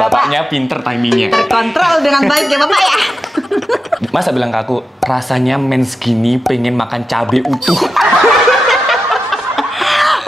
Bapaknya pinter timingnya. Terkontrol dengan baik ya Bapak ya. Masa bilang ke aku, rasanya men segini pengen makan cabe utuh.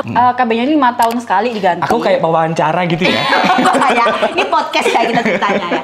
Eh, KB-nya ini lima tahun sekali diganti. Aku kayak wawancara gitu ya. ya. Ini podcast ya kita ceritanya ya.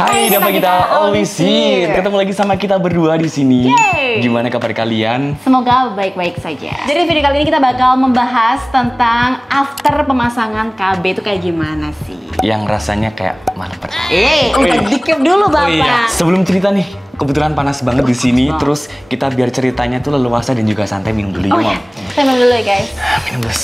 Hai, Hai, dapat kita kita always here. Ketemu lagi sama kita berdua di sini. Yeay. Gimana kabar kalian? Semoga baik-baik saja. Jadi video kali ini kita bakal membahas tentang after pemasangan KB itu kayak gimana sih? Yang rasanya kayak malam pertama. Eh, udah Eh. dikip dulu Bapak. Oh iya, sebelum cerita nih, kebetulan panas banget di sini. banget. Terus kita biar ceritanya tuh leluasa dan juga santai minum dulu Oh ya, iya, Mam. saya minum dulu ya guys. Minum bes,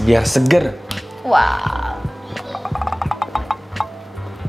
biar seger. Wow.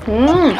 Hmm.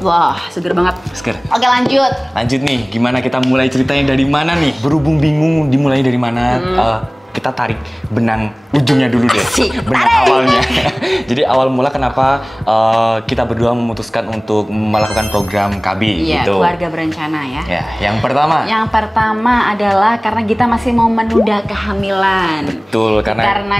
Wah, seger banget. Seger. Oke lanjut. Lanjut nih, gimana kita mulai ceritanya dari mana nih? Berhubung bingung dimulai dari mana, eh, kita tarik benang ujungnya dulu deh. Asik, benang tarik. awalnya. Jadi awal mula kenapa eh, kita berdua memutuskan untuk melakukan program KB Iya, gitu. keluarga berencana ya. Ya, yang pertama. Yang pertama adalah karena kita masih mau menunda kehamilan. Betul, karena Karena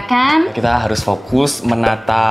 kan kita harus fokus menata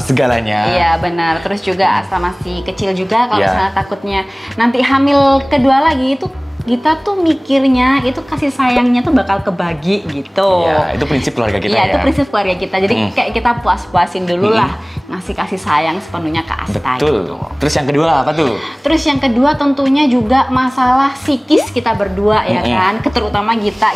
segalanya. Iya benar. Terus juga asal masih kecil juga kalau Iya. misalnya takutnya nanti hamil kedua lagi itu kita tuh mikirnya itu kasih sayangnya tuh bakal kebagi gitu. Iya, itu prinsip keluarga kita Iya, ya. itu prinsip keluarga kita. Jadi Mm. kayak kita puas-puasin dulu Mm. lah ngasih kasih sayang sepenuhnya ke Asta. Betul. gitu. Terus yang kedua apa tuh? Terus yang kedua tentunya juga masalah psikis kita berdua ya Mm-mm. kan. Terutama kita,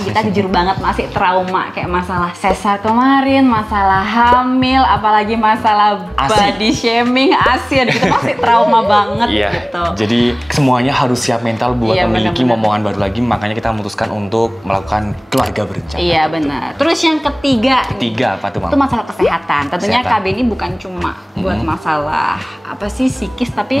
kita jujur banget masih trauma kayak masalah sesar kemarin, masalah hamil, apalagi masalah Asi. body shaming, asin kita masih trauma banget Iya. gitu. Jadi semuanya harus siap mental buat Iya, memiliki momongan baru lagi. Makanya kita memutuskan untuk melakukan keluarga berencana. Iya benar. Terus yang ketiga, nih, Tiga apa tuh, Mam? itu masalah kesehatan. Tentunya Kesehatan. KB ini bukan cuma buat masalah apa sih psikis, tapi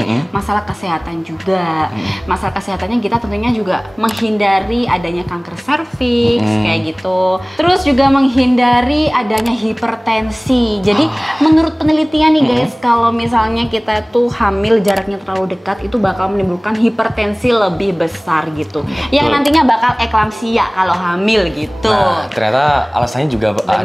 Mm-mm. masalah kesehatan juga. Masalah kesehatannya kita tentunya juga menghindari adanya kanker serviks Mm-mm. kayak gitu. Terus juga menghindari adanya hipertensi. Jadi Ah. menurut penelitian nih guys, kalau misalnya kita tuh hamil jaraknya terlalu dekat itu bakal menimbulkan hipertensi lebih besar gitu. Yang Betul. nantinya bakal eklamsia kalau hamil gitu. Nah, ternyata alasannya juga Benar.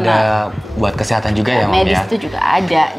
ada buat kesehatan juga ya, Mam medis ya. itu juga ada.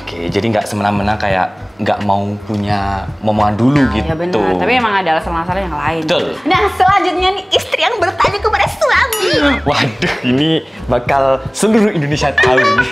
Oke, jadi nggak semena-mena kayak nggak mau punya momongan dulu gitu. Ya benar, tapi emang ada alasan-alasan yang lain. Betul. Nah, selanjutnya nih istri yang bertanya kepada suami. Waduh, ini bakal seluruh Indonesia tahu nih.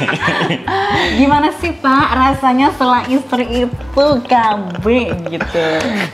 Gimana sih Pak rasanya setelah istri itu KB gitu?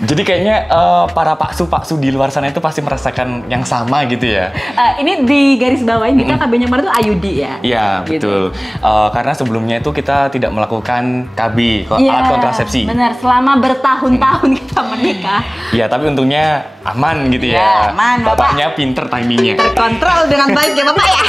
jadi kayaknya eh, para paksu paksu di luar sana itu pasti merasakan yang sama gitu ya. Eh, ini di garis bawahin kita KB-nya kemarin tuh Ayudi ya? Iya Gitu. betul. Eh, karena sebelumnya itu kita tidak melakukan KB, Iya, alat kontrasepsi. Benar, selama bertahun-tahun kita menikah. Iya, tapi untungnya aman gitu ya. Ya, aman, Bapak. Bapaknya pinter timingnya. Terkontrol dengan baik ya Bapak ya?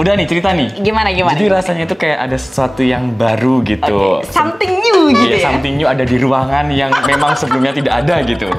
Udah nih cerita nih. Gimana, gimana? Jadi rasanya itu kayak ada sesuatu yang baru gitu. Oke, Something new gitu Iya, ya? something new ada di ruangan yang memang sebelumnya tidak ada gitu.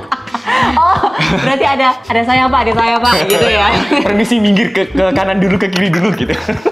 Oh, berarti ada ada saya Pak, ada saya Pak gitu ya? Permisi minggir ke, ke kanan dulu, ke kiri dulu gitu.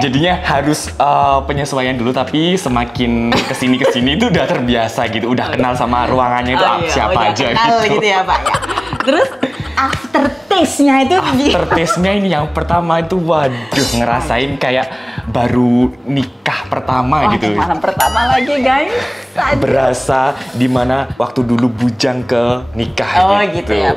Jadinya harus eh, penyesuaian dulu tapi semakin ke sini ke sini itu udah terbiasa gitu, udah kenal sama ruangannya itu Oh ah, iya, siapa udah aja kenal gitu. gitu ya Pak ya. Terus after taste-nya itu After taste-nya ini yang pertama itu waduh ngerasain kayak baru nikah pertama Wah, gitu. malam pertama lagi guys. Aduh. Berasa di mana waktu dulu bujang ke nikah Oh, gitu ya,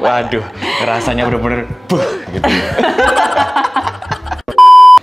Pak. Waduh, rasanya bener-bener buh gitu.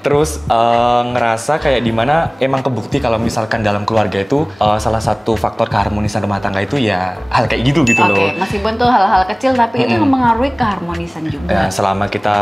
Terus eh, ngerasa kayak di mana emang kebukti kalau misalkan dalam keluarga itu eh, salah satu faktor keharmonisan rumah tangga itu ya hal kayak gitu gitu Oke, loh. meskipun tuh hal-hal kecil tapi itu Mm-mm. mempengaruhi keharmonisan Ya, juga. selama kita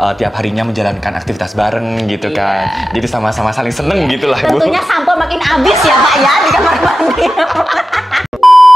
eh, tiap harinya menjalankan aktivitas bareng gitu Iya. kan. Jadi sama-sama saling seneng gitu lah. Tentunya sampo makin habis ya Pak ya di kamar mandi.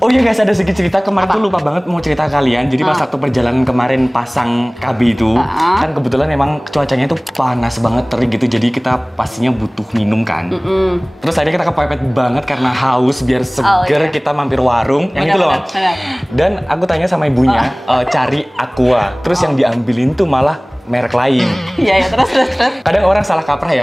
Oh iya guys, ada sedikit cerita kemarin Apa? tuh lupa banget mau cerita kalian. Jadi pas Ah. waktu perjalanan kemarin pasang KB itu, Ah. kan kebetulan emang cuacanya itu panas banget terik gitu. Jadi kita pastinya butuh minum kan. Mm. Terus akhirnya kita kepepet banget karena haus biar seger iya. kita mampir warung yang Benar, itu loh. benar, benar. Dan aku tanya sama ibunya Oh. eh, cari aqua. Terus yang diambilin tuh malah merek lain. Iya ya terus terus terus. Kadang orang salah kaprah ya,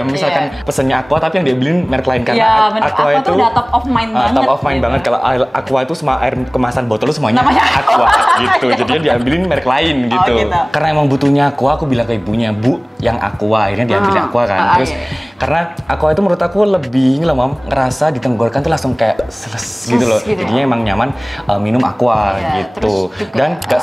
misalkan pesennya Aqua tapi yang dia beliin merek lain karena Iya, A- bener. Aqua tuh udah top of mind uh, banget Top of mind gitu. banget kalau Aqua itu semua air kemasan botol itu semuanya Namanya Aqua gitu. Jadi dia diambilin merek lain Oh, gitu. gitu. Karena emang butuhnya Aqua, aku bilang ke ibunya, "Bu, yang Aqua." Akhirnya diambil Ah, Aqua kan. ah, Terus iya. karena Aqua itu menurut aku lebih ini loh, Mam, ngerasa di tenggorokan tuh langsung kayak seles gitu loh. gitu. Jadinya emang nyaman uh, minum Aqua Iya, gitu. juga, Dan gak uh,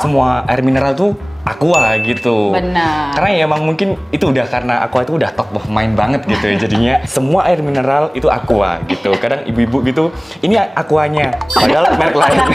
semua air mineral tuh Aqua gitu. Benar. Karena ya emang mungkin itu udah karena Aqua itu udah top of mind banget gitu ya. Jadinya semua air mineral itu Aqua gitu. Kadang ibu-ibu gitu, ini Aquanya. Padahal merek lain.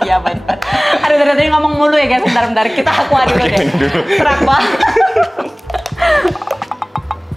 Iya benar. Aduh dari tadi ngomong mulu ya guys, bentar bentar kita aqua dulu deh. Dulu. Serak banget.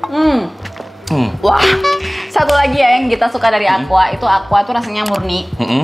hmm. Hmm. Wah, satu lagi ya yang kita suka dari aqua itu aqua tuh rasanya murni. Mm-mm.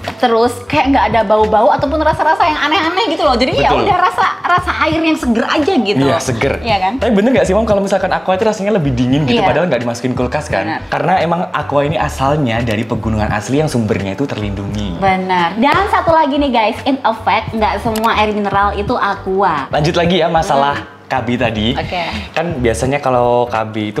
Terus kayak nggak ada bau-bau ataupun rasa-rasa yang aneh-aneh gitu loh. Jadi ya udah rasa rasa air yang seger aja gitu. Iya seger. Iya kan? Tapi bener gak sih Mam kalau misalkan Aqua itu rasanya lebih dingin gitu Iya. padahal nggak dimasukin kulkas kan? Benar. Karena emang Aqua ini asalnya dari pegunungan asli yang sumbernya itu terlindungi. Benar. Dan satu lagi nih guys, in effect nggak semua air mineral itu aqua. Lanjut lagi ya masalah KB tadi. Hmm. Oke. Kan biasanya kalau KB itu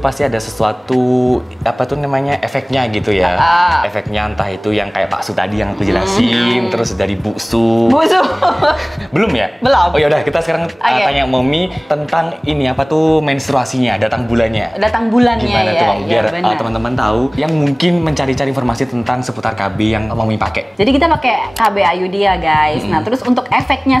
pasti ada sesuatu apa tuh namanya efeknya gitu ya. Ah. Efeknya entah itu yang kayak Pak Su tadi yang aku jelasin, terus dari Bu Su. Busuk. Belum ya? Belum. Oh ya udah kita sekarang uh, Oke. tanya Momi tentang ini apa tuh menstruasinya, datang bulannya. Datang bulannya Gimana ya. tuh ya, Biar uh, benar. teman-teman tahu yang mungkin mencari-cari informasi tentang seputar KB yang Momi pakai. Jadi kita pakai KB IUD ya guys. Nah terus untuk efeknya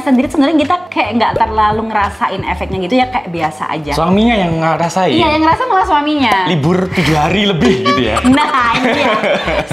sendiri sebenarnya kita kayak nggak terlalu ngerasain efeknya gitu ya kayak biasa aja. Suaminya yang ngerasain. Iya yang ngerasa malah suaminya. Libur tujuh hari lebih gitu ya. Nah ini ya.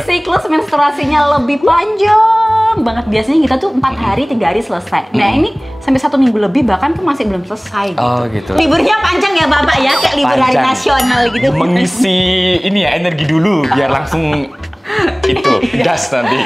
siklus menstruasinya lebih panjang banget. Biasanya kita tuh empat hari tiga hari selesai. Nah ini sampai satu minggu lebih bahkan tuh masih belum selesai. Gitu. Oh gitu. Liburnya panjang ya bapak ya kayak libur hari Panjang. nasional gitu. Mengisi ini ya energi dulu biar langsung itu gas nanti.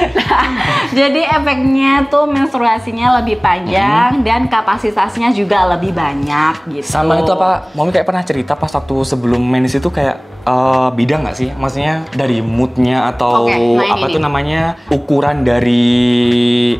Jadi efeknya tuh menstruasinya lebih panjang dan kapasitasnya juga lebih banyak gitu. Sama itu apa? Mami kayak pernah cerita pas waktu sebelum mens itu kayak eh, beda nggak sih? Maksudnya dari moodnya atau Oke, nah apa tuh namanya ukuran dari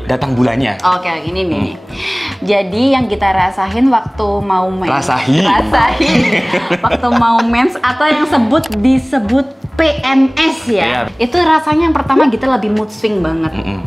datang bulannya? Oke, ini nih. Jadi yang kita rasain waktu mau mens. Rasain. Rasain. waktu mau mens atau yang sebut disebut PMS ya. Iya. Itu rasanya yang pertama kita lebih mood swing banget. Mm-mm.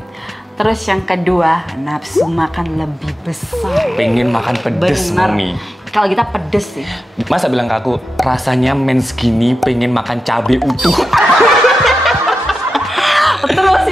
Terus yang kedua, nafsu makan lebih besar. Pengen makan pedes, Bener. Mami. Kalau kita pedes sih. Masa bilang ke aku, rasanya mens gini pengen makan cabai utuh.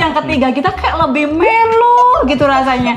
Yang ketiga kita kayak lebih melo gitu rasanya.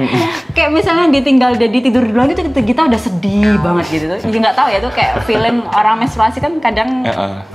kayak misalnya ditinggal jadi tidur duluan itu kita, kita udah sedih banget gitu. Jadi nggak tahu ya tuh kayak feeling orang menstruasi kan kadang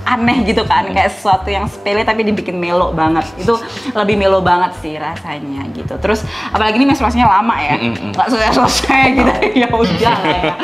aneh gitu kan kayak sesuatu yang sepele tapi dibikin melo banget. Itu lebih melo banget sih rasanya gitu. Terus apalagi ini menstruasinya lama ya. nggak selesai-selesai gitu. ya udah lah ya.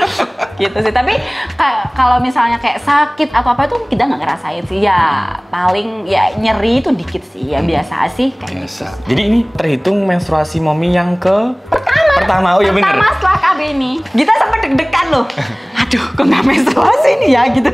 gitu sih. Tapi ka- kalau misalnya kayak sakit atau apa itu kita nggak ngerasain sih. Ya paling ya nyeri itu dikit sih. Ya biasa sih kayak Biasa. Jadi ini terhitung menstruasi Momi yang ke pertama. Pertama, oh ya bener. Pertama setelah KB ini, kita sampai deg-degan loh. Aduh, kok nggak menstruasi nih ya gitu.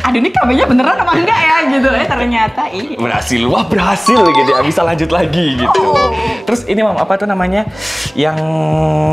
Aduh, ini KB-nya beneran apa enggak ya gitu. Eh ternyata iya. berhasil wah berhasil gitu ya bisa lanjut lagi gitu Oh. terus ini mam apa tuh namanya yang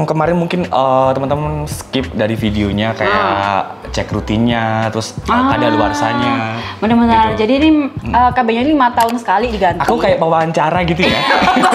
kemarin mungkin eh, teman-teman skip dari videonya kayak cek rutinnya terus Ah. ada luarsanya Bener-bener. gitu. Jadi ini uh, KB-nya ini lima tahun sekali diganti. aku kayak wawancara gitu ya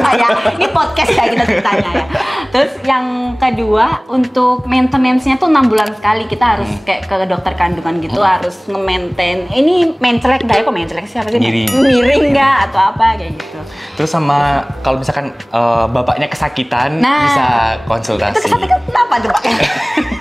ini podcast ya kita ceritanya ya. Terus yang kedua untuk maintenance-nya tuh enam bulan sekali kita harus Hmm. kayak ke dokter kandungan gitu harus nge-maintain. Ini mencelek dah kok mencelek sih apa sih? Miring. Miring nggak atau apa kayak gitu. terus sama kalau misalkan eh, bapaknya kesakitan Nah. bisa Itu konsultasi kesakitan kenapa tuh Pak?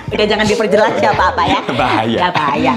Udah jangan diperjelas ya apa-apa ya. Bahaya. Ya bahaya.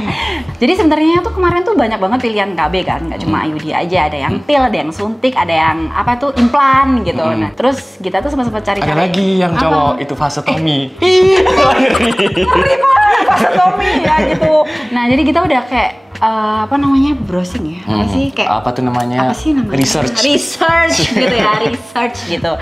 Jadi sebenarnya tuh kemarin tuh banyak banget pilihan KB kan, nggak cuma Hmm. IUD aja, ada yang pil, ada yang suntik, ada yang apa tuh implan gitu. Hmm. Nah, terus kita tuh sempat-sempat cari-cari. ada lagi yang Apa? cowok itu vasectomy Ih, ngeri banget vasectomy ya gitu. Nah, jadi kita udah kayak eh, apa namanya browsing ya? Apa Hmm. sih kayak apa tuh namanya apa sih namanya? research Research gitu ya, research gitu.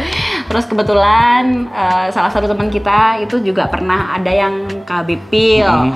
Terus kebetulan eh, salah satu teman kita itu juga pernah ada yang KB pil. Hmm.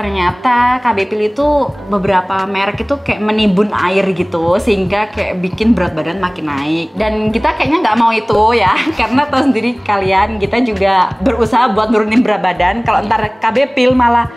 Ternyata KB pil itu beberapa merek itu kayak menimbun air gitu sehingga kayak bikin berat badan makin naik. Dan kita kayaknya nggak mau itu ya karena tahu sendiri kalian kita juga berusaha buat nurunin berat badan. Kalau ntar KB pil malah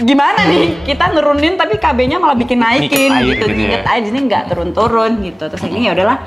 gimana nih kita nurunin tapi KB-nya malah bikin naikin gitu gitu ya. ngiket air di sini nggak turun-turun gitu terus akhirnya ya udahlah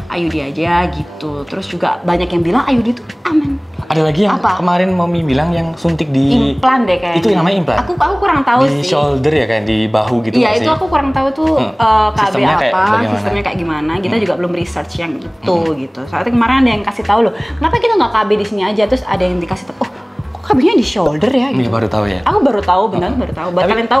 Ayudi aja gitu terus juga banyak yang bilang Ayudi itu aman Ada lagi yang Apa? kemarin Mami bilang yang suntik di implan deh kayaknya Itu yang namanya implan? aku aku kurang tahu di sih shoulder ya kayak di bahu gitu Iya itu aku kurang tahu tuh Hmm. eh, KB Sistemnya kayak apa, bagaimana? Hmm. sistemnya kayak gimana. Kita juga belum research yang itu gitu. Soalnya kemarin ada yang kasih tahu loh, kenapa kita nggak KB di sini aja? Terus ada yang dikasih tahu, oh kok KB-nya di shoulder ya? Ini Gitu. baru tahu ya. Aku baru tahu, benar baru tahu. Buat Tapi- kalian tahu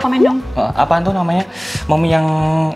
komen dong. Eh, apaan tuh namanya? Mami yang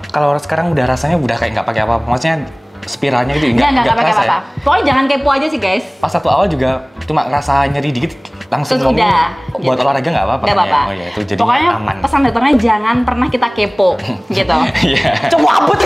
kalau sekarang udah rasanya udah kayak nggak pakai apa-apa. Maksudnya spiralnya gitu Enggak, enggak, pakai kerasa ya? apa-apa. Pokoknya jangan kepo aja sih guys. Pas satu awal juga cuma rasa nyeri dikit langsung Terus Mami udah. buat gitu. olahraga nggak apa-apa. Nggak kan ya? apa-apa. Oh ya itu jadi Pokoknya aman. pesan dokternya jangan pernah kita kepo gitu. Iya. Coba abut.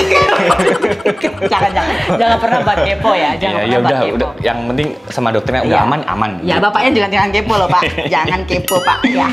jangan, jangan, jangan pernah buat kepo ya. Jangan Iya, pernah ya buat udah, kepo. udah. Yang penting sama dokternya udah Iya. aman, aman. Ya Gitu. bapaknya juga jangan kepo loh pak, jangan kepo pak. Ya.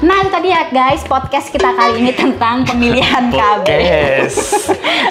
Nah itu tadi ya guys podcast kita kali ini tentang pemilihan KB. Yes.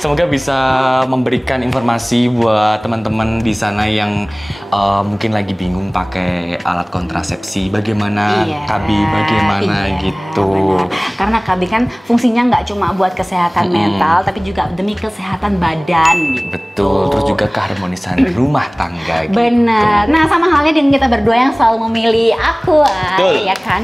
Semoga bisa memberikan informasi buat teman-teman di sana yang uh, mungkin lagi bingung pakai alat kontrasepsi, bagaimana Iya, KB, bagaimana iya, gitu. benar. Karena KB kan fungsinya nggak cuma buat kesehatan Mm-mm. mental, tapi juga demi kesehatan badan. Gitu. Betul, terus juga keharmonisan rumah tangga gitu. Benar. Nah, sama halnya dengan kita berdua yang selalu memilih aqua, Betul. ya kan?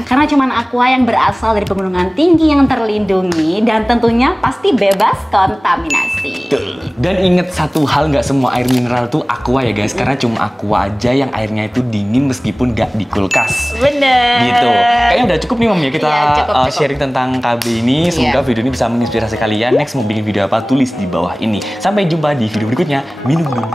Karena cuman aqua yang berasal dari pegunungan tinggi yang terlindungi dan tentunya pasti bebas kontaminasi. Dan ingat satu hal, nggak semua air mineral tuh aqua ya guys, karena cuma aqua aja yang airnya itu dingin meskipun nggak di kulkas. Bener. gitu. Kayaknya udah cukup nih Mam ya kita Iya, cukup, uh, cukup. sharing tentang KB ini. Semoga Iya. video ini bisa menginspirasi kalian. Next mau bikin video apa tulis di bawah ini. Sampai jumpa di video berikutnya. Minum dulu.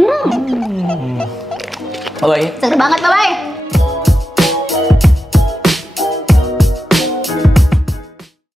Hmm. Bye. Seru banget, bye-bye.